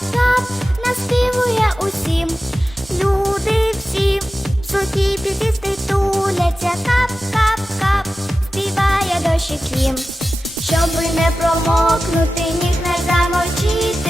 Кацап наспівує усім. Люди всі в суті підісти туляться. Кап-кап-кап, співає дощик їм. Щоб не промокнути, ніг не замочити.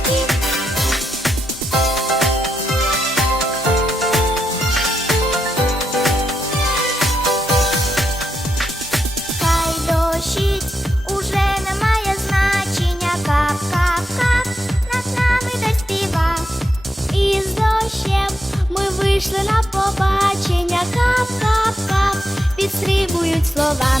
пішли на побачення, кап-кап-кап, підстрибують слова,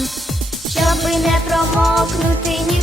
щоби не промокнути ні.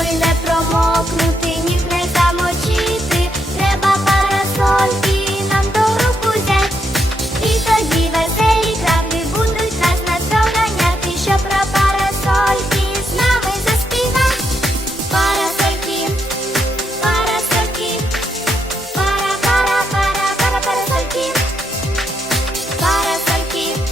щоби не промокнути.